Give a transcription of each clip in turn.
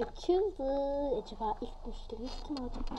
Açıldı. Acaba ilk müşterimiz kim olacak?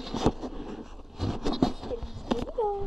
Müşterimiz geliyor.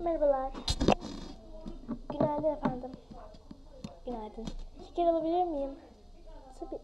Merhabalar. Günaydın efendim. Günaydın. Şeker alabilir miyim? Tabii.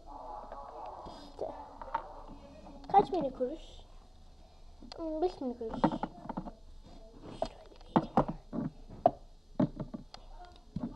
Kaç mini kuruş? Vereyim.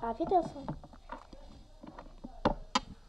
Afiyet olsun.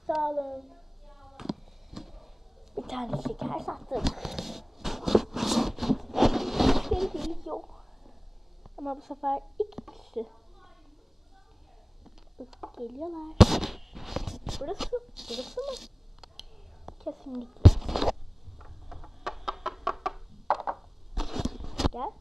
Sağ olun. Bir tane şeker sattık. Müşteri yok. Ama bu sefer iki kişi. Geliyorlar. Burası, burası mı? Kesinlikle. Gel.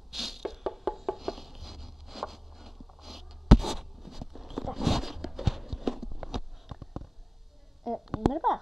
Ee, merhaba.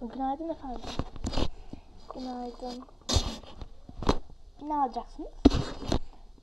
Günaydın efendim. Günaydın. Ne alacaksınız?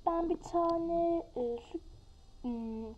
Ben bir tane e, süt, hmm,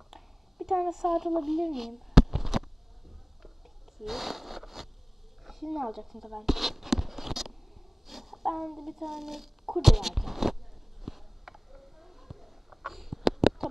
bir tane saat alabilir miyim? Peki. Siz ne alacaksınız efendim? Ben de bir tane kurye alacağım.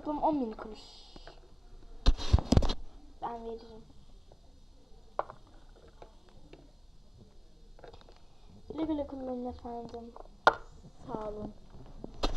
Toplam 10 bin kuruş. Ben veririm. Güle güle kullanın efendim. Sağ olun.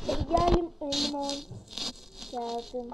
Hadi geldim e, limon. Geldim.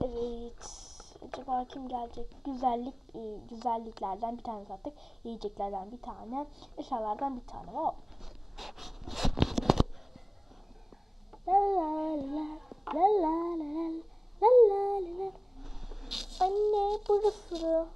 Evet. Acaba kim gelecek? Güzellik, e, güzelliklerden bir tane sattık. Yiyeceklerden bir tane. Eşyalardan bir tane. Wow. Burası.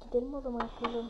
Gidelim o zaman kızım.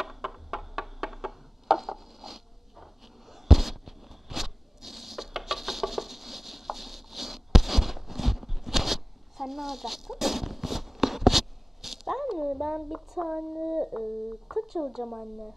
Sen ne alacaksın? Ben mi? Ben bir tane e, taç alacağım anne.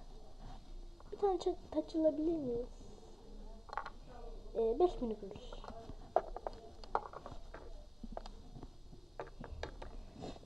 Bir tane taç alabilir miyiz? E, beş bin kuruş.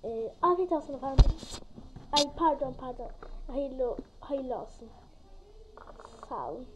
E, afiyet olsun efendim. Ay pardon pardon. Hayırlı hayırlı olsun. Sağ olun.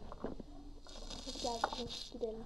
Hadi gel kızım, gidelim.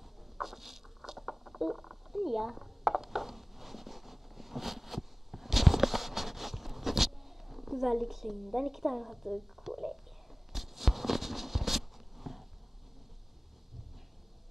I, ya. Güzellik şeyinden iki tane sattık. Oley.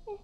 Eh.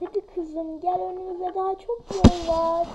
Hadi kızım gel önümüzde daha çok yol var.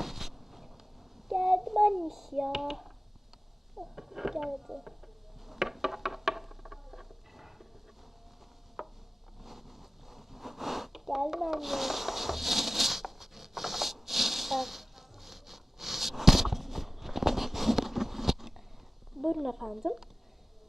Geldim anneş ya. Ah, Gel hadi. Geldim. Buyurun efendim.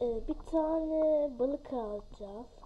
Ee, bir tane balık alacağız.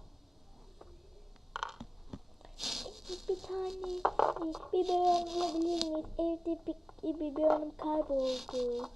Bir tane e, biberon alabilir miyiz? Evde bir biberonum kayboldu.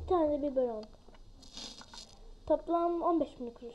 Bir tane biberon. Toplam 15 bin kuruş.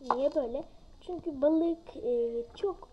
Niye böyle? Çünkü balık e, çok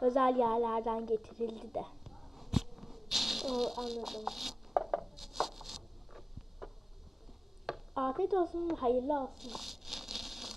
özel yerlerden getirildi de. O, anladım. Afiyet olsun, hayırlı olsun.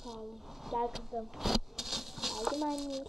Sağ olun. Gel kızım. Geldim anne.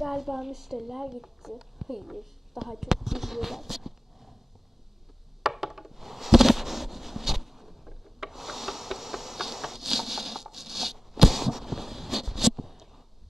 Galiba müşteriler gitti. Hayır, daha çok izliyorlar.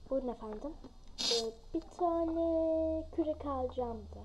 Buyurun efendim. Ee, bir tane kürek alacağım da.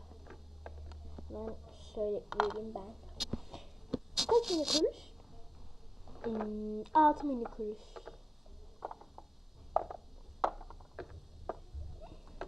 Ben şöyle vereyim ben. Kaç mini kuruş? Hmm, 6 mini kuruş.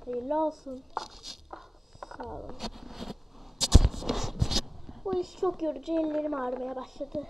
Hayırlı olsun. Sağ olun. Bu iş çok yorucu. Ellerim ağrımaya başladı.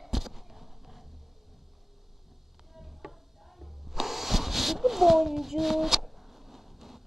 Bir boncuk.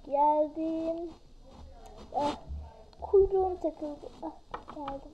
Geldim. Ah, kuyruğum takıldı. Ah, geldim.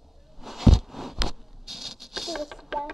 Burası ben.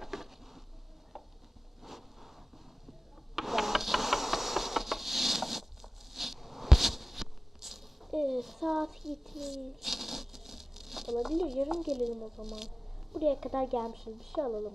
Gitmiş. Olabilir yarın gelelim o zaman. Buraya kadar gelmişiz bir şey alalım.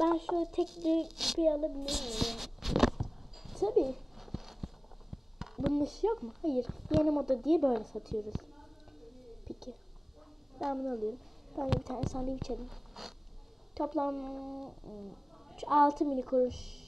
Ben şu tekli küpeyi alabilir miyim? Tabii. Bunun işi yok mu? Hayır. Yeni moda diye böyle satıyoruz. Peki. Ben bunu alıyorum. Ben bir tane sandviç alayım. Toplam 6 mini kuruş.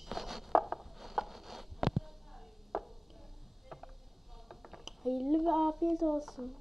Hayırlı ve afiyet olsun.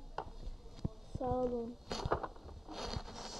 Sağ olun.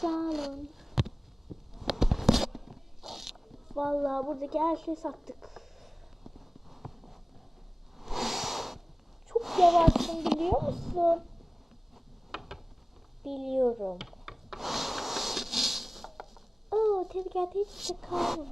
Sağ olun. Vallahi buradaki her şeyi sattık. Çok yavaşsın biliyor musun? Biliyorum. Oo tezgahta hiçbir şey kalmadı.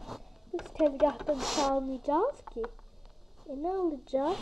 Biz tezgahta bir şey almayacağız ki. E ne alacağız?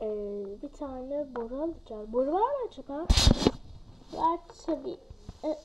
Ee, bir tane boru alacağız. Boru var mı acaba? Var tabii. Ee,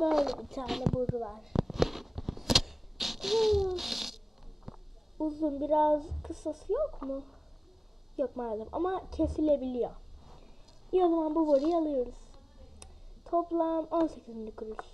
böyle bir tane boru var. Hmm. Uzun biraz kısası yok mu? Yok maalesef ama kesilebiliyor. İyi o zaman bu boruyu alıyoruz. Toplam 18 milli kuruş.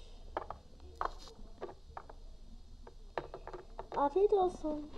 Afiyet olsun.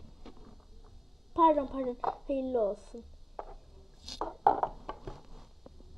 Pardon pardon. Hayırlı olsun.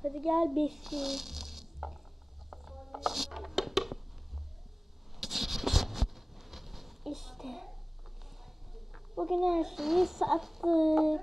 Hadi gel besin. İşte. Bugün her şeyi sattık.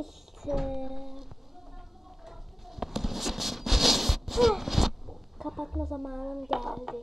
İşte. Heh, Kapatma zamanım geldi.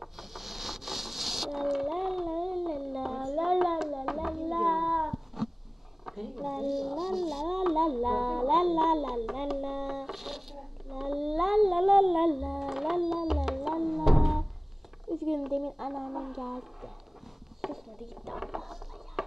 La la la Üzgünüm demin anneannem geldi. Susmadı gitti Allah Allah ya.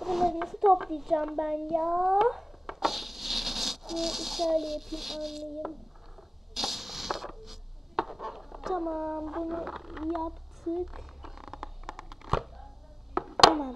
Bunları nasıl toplayacağım ben ya? Şöyle yapayım anlayayım. Tamam bunu yaptık. Tamam.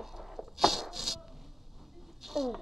Böyle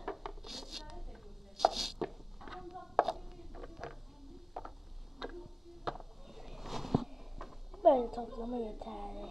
toplama yeterli.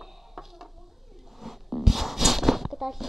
Arkadaşlar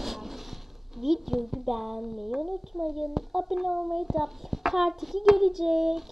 videoyu beğenmeyi unutmayın. Abone olmayı da part 2 gelecek.